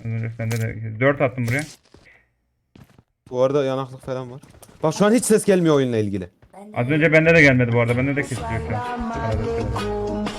Az önce sende de 4 attım buraya. Bu arada yanaklık falan var. Bak şu an hiç ses gelmiyor oyunla ilgili. Az önce bende de gelmedi bu arada. Bende de kesiliyor şu an. Arada.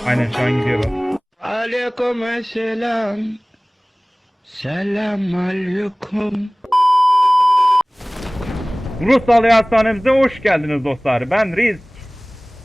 Aynen şu an gidiyor bak. Aleyküm selam. Selam aleyküm. Rus Sağlığı Hastanemizde hoş geldiniz dostlar. Ben Riz.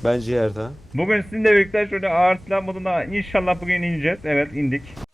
Ben ciğerde. Bugün sizinle birlikte şöyle ağır silah moduna inşallah bugün ineceğiz. Evet indik.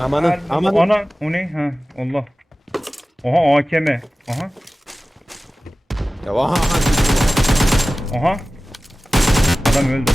Amanın Harbi- amanın. Ana o ne? Ha Allah. Oha AKM. Aha. Ya aha. Aha. Adam öldü.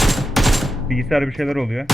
Bilgisayar bir şeyler oluyor.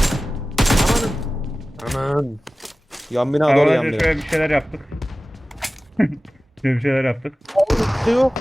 Amanın. Aman. Yan bina doğru yan Aralarca bina. şöyle bir şeyler yaptık. şöyle bir şeyler yaptık. Şey yok.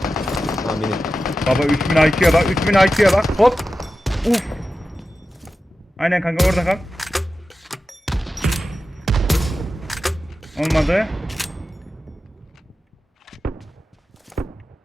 Tahminim. Baba 3000 IQ'ya bak. 3000 IQ'ya bak. Hop. Uf. Aynen kanka orada kal. Olmadı.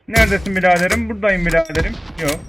Neredesin biraderim? Buradayım biraderim. Yok.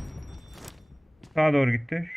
Sağa doğru gitti.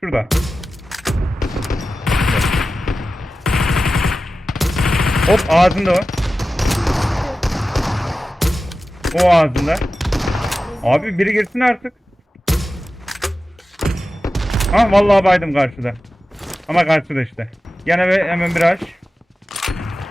Şurada. Hop ağzında o. O ağzında. Abi biri girsin artık. Ha vallahi baydım karşıda. Ama karşıda işte. Gene ve hemen bir aç.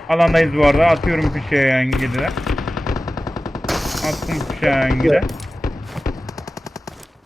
Alandayız bu arada. Atıyorum fişeğe yengide de. Attım fişeğe yengide.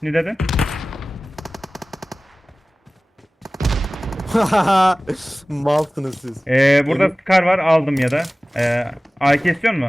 Ne dedin? Malsınız siz. Ee, burada Scar var aldım ya da. Ee, Ay kesiyor mu?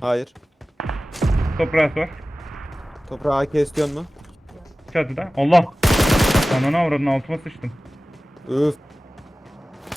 Hayır. Toprak var. Toprağı AK istiyor mu? Çatıda. Allah! Ananı avradın altıma sıçtım. Üf.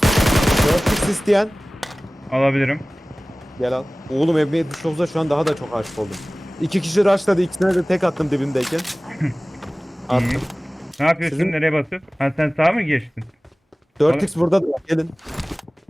4x isteyen. Alabilirim. Gel al. Oğlum Ebme'ye Düşov'da şu an daha da çok aşık oldum. İki kişi rushladı ikisine de tek attım dibimdeyken. attım. Ne yapıyorsun? Sizin- Nereye basıyorsun? Ha sen sağa mı geçtin? 4x burada da gelin.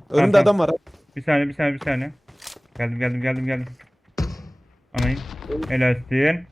Önümde Tamam, adam var. Bir saniye bir saniye bir saniye. Geldim geldim geldim geldim. Anayım. Helalsin.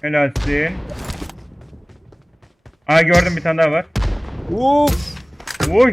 Helalsin. Aa gördüm bir tane daha var. Uf. Oy.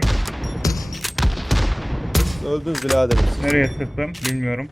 Öldünüz biraderim. Nereye sıktım bilmiyorum.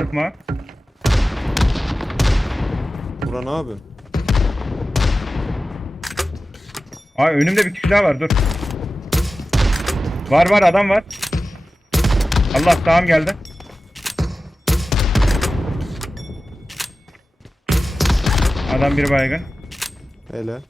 Sıkma. Bura ne yapıyorsun? Aa önümde bir kişi daha var dur. Var var adam var. Allah sağım geldi. Adam bir baygın. Hele.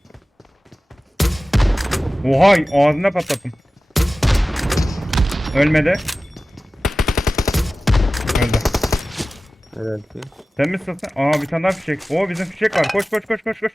Oha ağzına patlattım. Ölmedi. Öldü. Ki. Sen mi sıktın? Aa bir tane daha fişek. Oo bizim fişek var. Koş koş koş koş koş.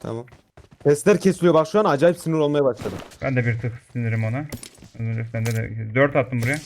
Tamam. Sesler kesiliyor bak şu an acayip sinir olmaya başladım. Ben de bir tık sinirim ona. Az önce sende de 4 attım buraya.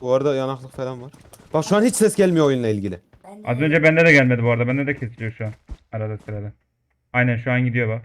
Bu arada yanaklık falan var. Bak şu an hiç ses gelmiyor oyunla ilgili. Az önce bende de gelmedi bu arada. Bende de kesiliyor şu an. Arada sırada. Aynen şu an gidiyor bak.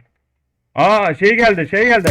Aa şey geldi şey geldi.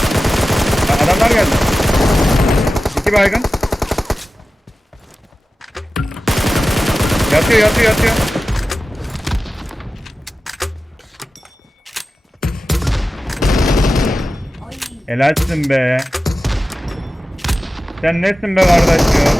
Adamlar geldi. İki baygın. Yatıyor yatıyor yatıyor. Helalsin be. Sen nesin be kardeş ya?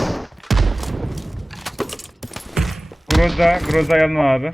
Groza, Groza yanına abi.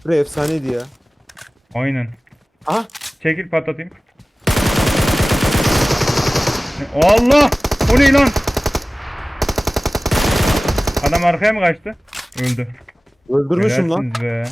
Sprey efsaneydi ya. Aynen. Aha. Çekil patlatayım. Allah! O ne lan? Adam arkaya mı kaçtı? Öldü. Öldürmüşüm lan. Be.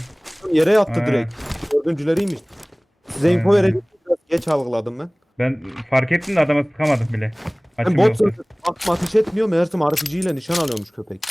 Yere yattı Ha. direkt. Dördüncüleriymiş. Size info biraz geç algıladım ben. Ben fark ettim de adama sıkamadım bile. Ben bot yoktu. sözü ateş etmiyor meğersem RPG ile nişan alıyormuş köpek.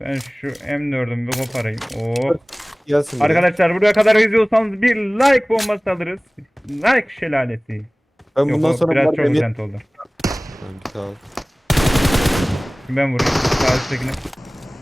Ben şu M4'ümü bir koparayım. Oo. Gelsin. Arkadaşlar buraya kadar izliyorsanız bir like bombası alırız. Like şelalesi. ben Yok bundan o sonra biraz çok demir... uzent oldu. Ben ol. Şimdi ben vurayım. Sağ üsttekine.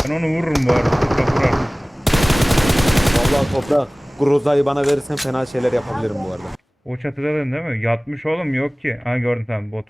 Ben onu vururum bu arada. Toprak vurar. Vallahi toprağa Groza'yı bana verirsen fena şeyler yapabilirim bu arada. O çatıda değil mi? Yatmış oğlum yok ki. Ha gördüm tamam bot.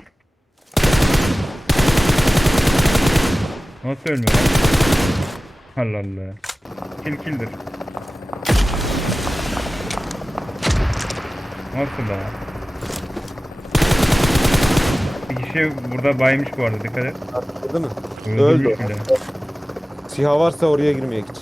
Nasıl ölmüyor? Allah Allah. Kill killdir. Nasıl? Bir kişi burada baymış bu arada dikkat et. Değil mi? Öldürmüş Öldü. bile. Siyah varsa oraya girmeyek hiç.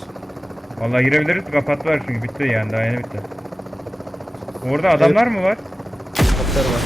Vallahi girebiliriz kapattılar çünkü bitti yani daha yeni bitti. Orada adamlar mı var? Helikopter var.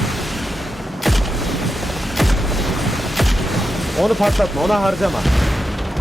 Onu patlatma, ona harcama.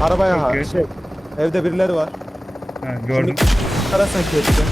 Arabaya har. Okey. Şey, evde birileri var. Ha, gördüm. Arasan keşke.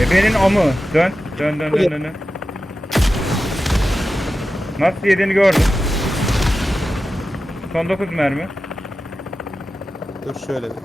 Ebenin amı. Dön. Dön dön dön dön. dön. Nasıl yediğini gördüm. Son 9 mermi. Dur şöyle bir.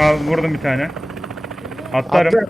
Al vurdum bir tane. Atlarım. Atla.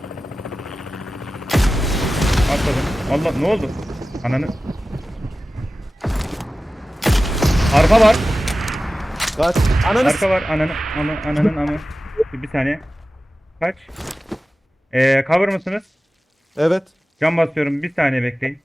Atladım. Allah ne oldu? Ananı. Arka var. Kaç. Ananı s- Arka var. Ananı. Ama, ananın amı. Bir, bir saniye. Kaç? Ee, cover mısınız? Evet. Can basıyorum. Bir saniye bekleyin.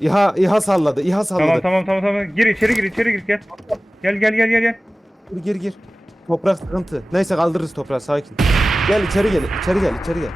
İHA, İHA salladı. İHA salladı. Tamam tamam tamam tamam. Gir içeri gir içeri gir gel. Gel gel gel gel gel. Gir gir gir. Toprak sıkıntı. Neyse kaldırırız toprağı sakin. Gel içeri gel. içeri gel. içeri gel.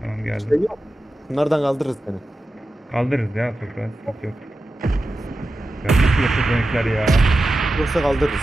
Tamam geldim. Bunlardan kaldırırız seni. Kaldırırız ya toprağı. Sıkıntı yok. Nasıl yapacaklar ya? Yoksa kaldırırız.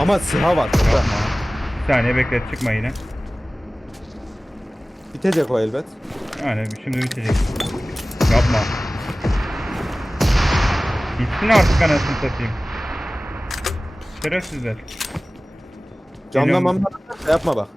Ama siha var. Yapma. Bir saniye bekle çıkma yine. Bitecek o elbet. Yani şimdi bitecek. Yapma. Bitsin artık anasını satayım. Şerefsizler. Camla Geliyorum. mamla yapma bak.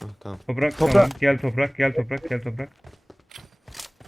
Hah, tamam. Toprak, Toprak. tamam. Gel toprak, gel toprak, gel toprak.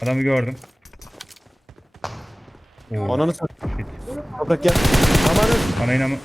Adamı gördüm. Ananı shit. Toprak gel. Amanın. Ana inamı.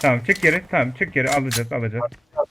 Tamam çık geri, tamam çık geri alacağız, alacağız.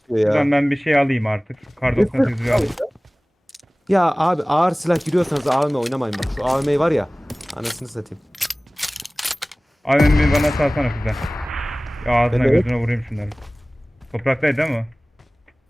Ya. Buradan ben bir şey alayım artık. Kar 98'i alayım. ya abi ağır silah giriyorsanız AVM oynamayın bak. Şu AVM var ya. Anasını satayım. Bir bana salsana güzel. Ya ağzına de- gözüne vurayım şunları. Topraktaydı değil mi?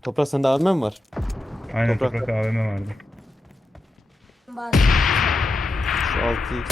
Toprak sende AVM mi var? Aynen Toprak- toprakta AVM vardı. Şu 6'yı.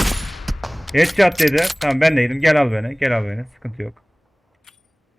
Headshot dedi. Tamam ben deydim. Gel al beni. Gel al beni. Sıkıntı yok.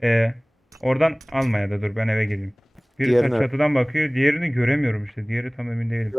Ee, oradan almaya da dur ben eve geleyim. Biri Diğerine- çatıdan bakıyor. Diğerini göremiyorum işte. Diğeri tam emin değilim.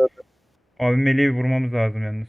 AVM'liyi vurmamız lazım yalnız.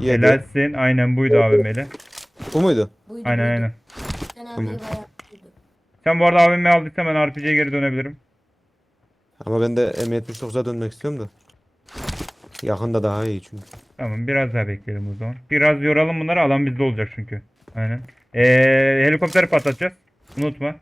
Yedi. Helalsin. Aynen buydu AVM'li. Bu muydu? Buydu, Aynen buydu. aynen. Sen abi Tamam. bayağı. Sen bu arada AVM aldıysan ben RPG'ye geri dönebilirim. Ama ben de M79'a dönmek istiyorum da. Yakında daha iyi çünkü. Tamam biraz daha bekleyelim o zaman. Biraz yoralım bunları alan bizde olacak çünkü. Aynen. Ee, helikopteri patlatacağız. Unutma.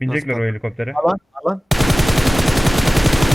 Binecekler Nasıl o helikoptere. Alan alan.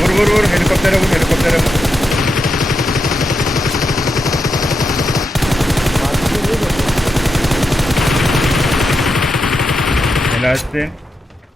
Vur vur vur helikoptere vur helikoptere vur. Helalsin.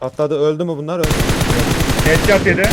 Atladı öldü mü bunlar? Öldü. Headshot yedi.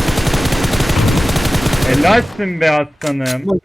Helalsin be aslanım.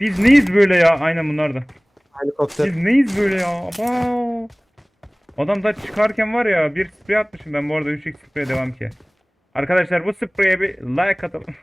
Biz neyiz böyle ya? Aynen bunlar da. Helikopter. Biz neyiz böyle ya? Aba. Adam da çıkarken var ya bir sprey atmışım ben bu arada 3x spreye devam ki. Arkadaşlar bu spreye bir like atalım.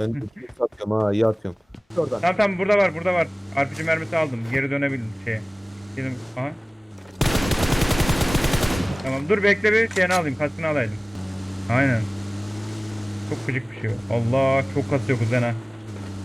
Ben de atıyorum ha iyi atıyorum. Oradan. tamam tamam burada var burada var. RPG mermisi aldım. Geri dönebildim şeye. Dedim aha. Tamam dur bekle bir şeyini alayım. Kaskını alaydım. Aynen. Çok gıcık bir şey o. Allah çok kasıyor kuzen ha.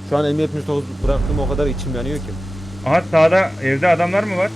Şu an M79 bıraktım o kadar içim yanıyor ki. Aha sağda evde adamlar mı var?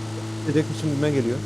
Gidecekmişim gibime geliyor.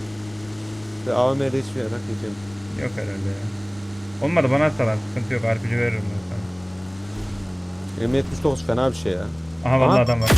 Ve AVM'de hiçbir yere geçiyorum. Yok herhalde ya. Olmadı bana salan sıkıntı yok RPG veririm ben sana. M79 fena bir şey ya. Aha vallahi Aha. adam var.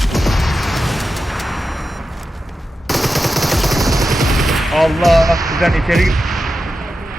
Allah sizden içeri gir.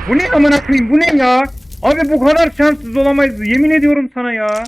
Bu ne amına koyayım bu ne ya? Abi bu kadar şanssız olamayız. Yemin ediyorum sana ya.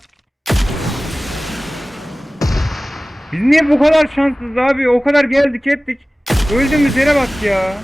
Biz niye bu kadar şanssız abi? O kadar geldik ettik. Öldüğümüz yere bak ya.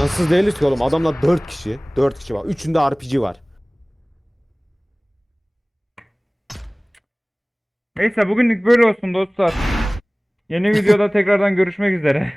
Nasıl değiliz ki oğlum adamlar 4 kişi. 4 kişi var. Üçünde RPG var. Neyse bugünlük böyle olsun dostlar. Yeni videoda tekrardan görüşmek üzere.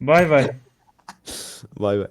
Bay bay. Vay be.